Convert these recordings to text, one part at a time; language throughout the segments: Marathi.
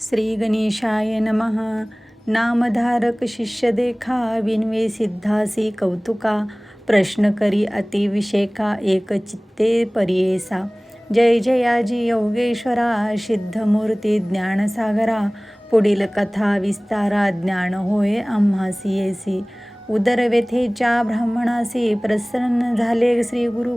श्री गणेशाय नमः. नामधारक शिष्य देखा विनवे सिद्धासी कौतुका प्रश्न करी अतिविषेका एक चित्ते परियेसा. जय जयाजी योगेश्वरा सिद्धमूर्ती ज्ञानसागरा पुढील कथा विस्तारा ज्ञान होय आम्हासी येसी उदर व्यथेच्या ब्राह्मणासी प्रसन्न झाले श्री गुरु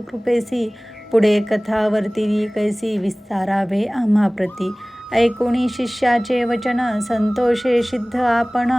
कृपेसी. पुढे कथावरती कैसी विस्तारावे आम्हा प्रती ऐकुणी शिष्याचे वचन संतोषे सिद्ध आपण.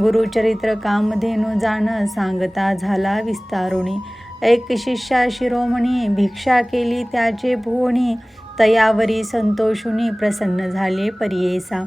गुरुचरित्र कामधेनु जाण सांगता झाला विस्तारुणी. एक शिष्या शिरोमणी भिक्षा केली त्याचे भुवणी तयावरी संतोषुनी प्रसन्न झाले परियेसा.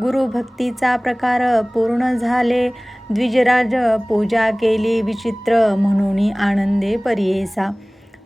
गुरुभक्तीचा प्रकार पूर्ण झाले. द्विजराज पूजा केली विचित्र म्हणून आनंदे परियेसा.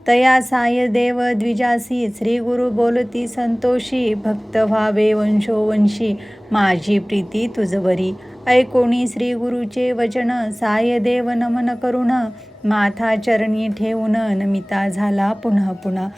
तया साय देव द्विजासी श्री गुरु बोलती संतोषी भक्त व्हावे वंशोवंशी माझी प्रीती तुझवरी ऐकोणी श्री गुरुचे वचन साय देव नमन करुण माथा चरणी ठेवून नमिता झाला पुन्हा पुन्हा.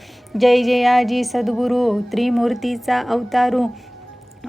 जय जयाजी सद्गुरु त्रिमूर्तीचा अवतारू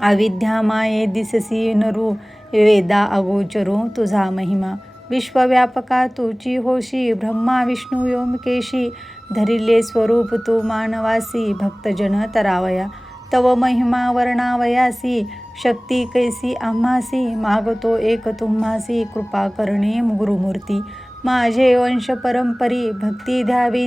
अविद्या माये दिससी नरू वेदा अगोचरू तुझा महिमा. विश्वव्यापका तुची होशी ब्रह्मा विष्णू योमकेशी धरिले स्वरूप तू मानवासी भक्तजन तरावया तव महिमा वर्णावयासी शक्ती कैसी आम्हासी मागतो एक तुम्हासी कृपा करणे गुरुमूर्ती माझे वंश परंपरी भक्ती द्यावी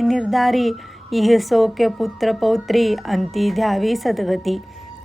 निर्धारी इह सौक्य पुत्र पौत्री अंती द्यावी सद्गती.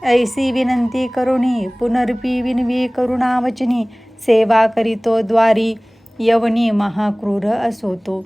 ऐसी विनंती करुणी पुनर्पी विनवी करुणावचनी सेवा करीतो द्वारी यवनी महाक्रूर असो तो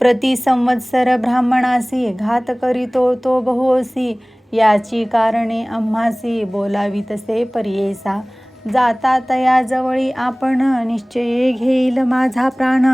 प्रतिसंवत्सर ब्राह्मणासी घात करीतो तो बहुसी याची कारणे आम्हासी बोलावी तसे परियेसा जाता तया जवळी आपण निश्चय घेईल माझा प्राण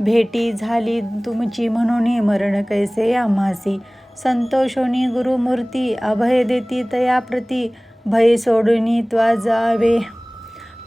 भेटी झाली तुमची म्हणून मरण कैसे आम्हासी संतोषोनी गुरुमूर्ती अभय देती तया प्रती भय सोडूनी त्वा जावे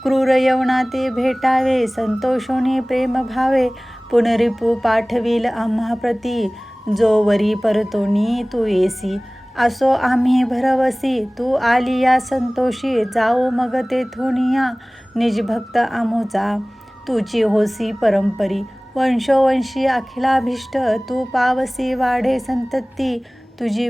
क्रूर यवनाते भेटावे संतोषोनी प्रेम भावे. पुनरिपू पाठविल आम्हा प्रती. जो वरी परतोनी तू येसी. असो आम्ही भरवसी. तू आली या संतोषी. जाऊ मग तेथून या. निजभक्त आमोचा तुची होसी परंपरी. वंशोवंशी अखिलाभिष्ट. तू पावसी वाढे संतती. तुझी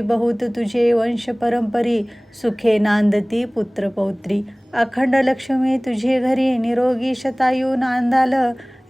बहुत तुझे वंश परंपरी. सुखे नांदती पुत्रपौत्री अखंड लक्ष्मी तुझे घरी निरोगी शतायू नांदाल.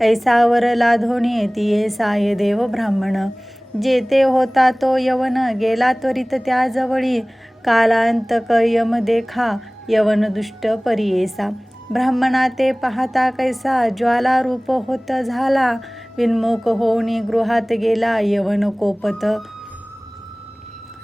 ऐसावर लाधोणी तिये साय देव ब्राह्मण. जेते होता तो यवन गेला त्वरित त्याजवळी कालांतक यम देखा यवन दुष्ट परियेसा. ब्राह्मणा ते पाहता कैसा ज्वाला रूप होत झाला. विन्मुख होऊनी गृहात गेला यवन कोपत.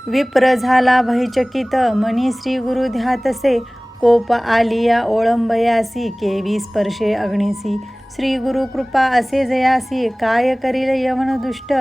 विप्र झाला भयचकित मनी श्री गुरु ध्यातसे. कोप आलिया ओळंबयासी केवी स्पर्शे अग्निसी श्री गुरु कृपा असे जयासी काय करील यवन दुष्ट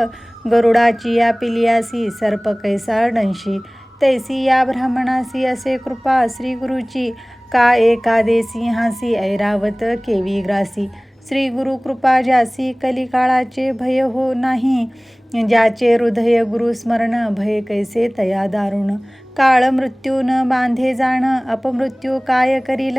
गरुडाची या पिलियासी सर्प कैसा डंशी तैसी या ब्राह्मणासी असे कृपा श्री गुरुची का एकादे सिंहासी ऐरावत केवी ग्रासी श्री गुरु कृपा जासी कलिकाळाचे भय हो नाही ज्याचे हृदय गुरुस्मरण भय कैसे तया दारुण. काळ मृत्यू न बांधे जाण अपमृत्यू काय करील?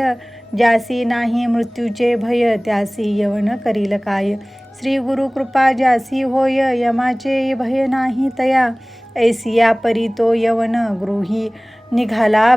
ज्यासी नाही मृत्यूचे भय त्यासी यवन करील काय? श्री गुरु कृपा ज्यासी होय यमाचे भय नाही तया. ऐसिया परी तो यवन गृही निघाला.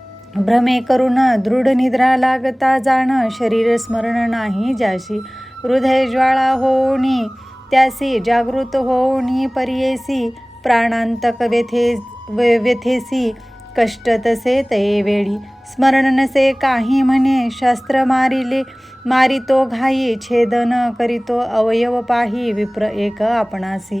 भ्रमे करून दृढ निद्रा लागता जाण शरीर स्मरण नाही ज्याशी हृदय ज्वाळा होणी त्यासी जागृत होऊनी परियेसी प्राणांतक व्यथे व्यथेसी कष्ट तसे तये वेळी स्मरण नसे काही म्हणे शस्त्र मारिले मारितो घाई छेदन करीतो अवयव पाही विप्र एक आपणासी.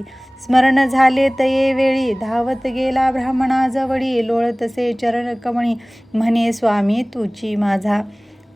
स्मरण झाले तये वेळी धावत गेला ब्राह्मणाजवळी लोळतसे चरण कमणी म्हणे स्वामी तुची माझा.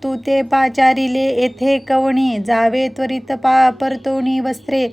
तू ते पाचारिले येथे कवणी जावे त्वरित पा परतोणी वस्त्रे.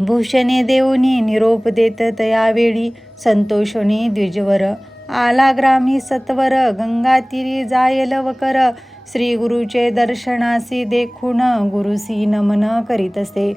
भूषणे देऊनी निरोप देत तयावेळी संतोषणी द्विजवर. आला ग्रामी सत्वर गंगातीरी जायल वकर. श्री गुरुचे दर्शनासी देखून गुरुसी नमन करीतसे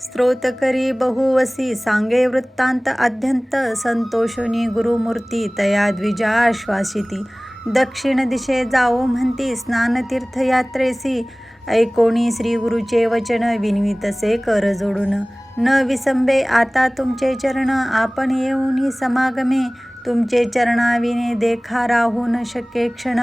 स्त्रोत करी बहुवसी सांगे वृत्तांत अध्यंत. संतोषणी गुरुमूर्ती तया द्विजा आश्वासिती. दक्षिण दिशे जाओ म्हणती स्नानतीर्थयात्रेसी. ऐकोणी श्रीगुरुचे वचन विनवितसे कर जोडून. न विसंबे आता तुमचे चरण आपण येऊन समागमे. तुमचे चरणाविने देखा राहू न शक्य क्षण.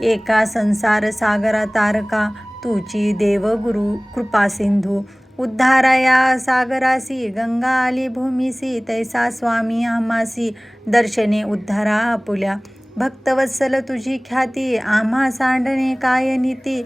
एका संसार सागरा तारका तुची देवगुरु कृपा सिंधू. उद्धाराया सागरासी गंगा आली भूमीसी तैसा स्वामी आम्हासी दर्शने उद्धारा आपुल्या. भक्तवत्सल तुझी ख्याती आम्हा सांडणे काय नीती?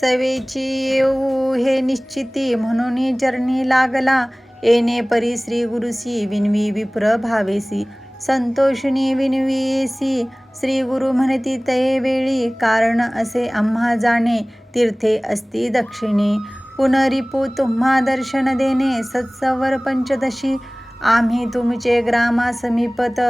सवेची येऊ हे निश्चिती म्हणून जर्नी लागला. येणे परी श्री गुरुसी विनवी विप्र भावेसी. संतोषिणी विनवीसी श्री गुरु म्हणती तये वेळी. कारण असे आम्हा जाणे तीर्थे असती दक्षिणे. पुनरिपू तुम्हा दर्शन देणे सत्सवर पंचदशी. आम्ही तुमचे ग्रामा समीपत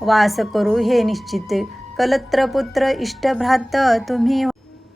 वास करू हे निश्चित. कलत्रपुत्र इष्टभ्रात तुम्ही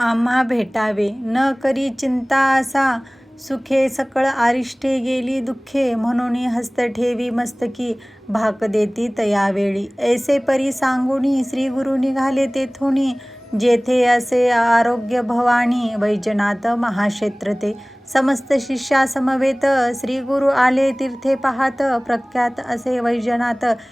आम्हा भेटावे. न करी चिंता असा. सुखे सकळ आरिष्ठे गेली दुःखे. म्हणून हस्त ठेवी मस्तकी. भाक देती तयावेळी ऐसे परी सांगुणी श्री गुरु निघाले तेथोनी जेथे असे आरोग्य भवानी वैजनाथ महाक्षेत्र ते समस्त शिष्यासमवेत श्रीगुरु श्री गुरु आले तीर्थे पाहत प्रख्यात असे वैजनाथ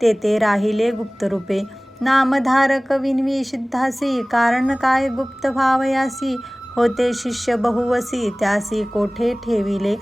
तेथे राहिले गुप्तरूपे. नामधारक विनवी सिद्धासी कारण काय गुप्त भावयासी होते शिष्य बहुवसी त्यासी कोठे ठेविले?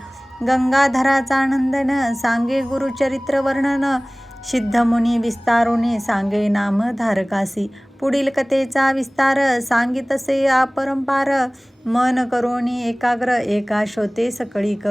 गंगाधराचा नंदन सांगे गुरुचरित्र वर्णन सिद्धमुनी विस्तारुने सांगे नाम धारकासी पुढील कथेचा विस्तार सांगितसे अपरंपार. मन करोणी एकाग्र एका शोते सकळीक.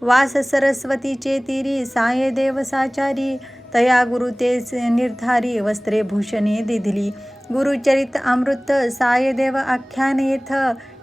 वास सरस्वतीचे तिरी साये देवसाचारी तया गुरु ते निर्धारी वस्त्रे भूषणे दिधली. गुरुचरित अमृत सायदेव आख्यान येथ.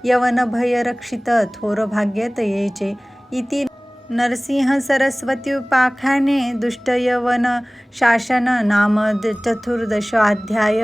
यवन भय रक्षित थोर भाग्य तयेचे. इति नरसिंह सरस्वती पाखाने दुष्ट यवन. शासन नाम चतुर्दश अध्याय.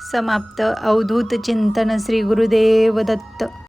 समाप्त. अवधूत चिंतन श्री गुरुदेव दत्त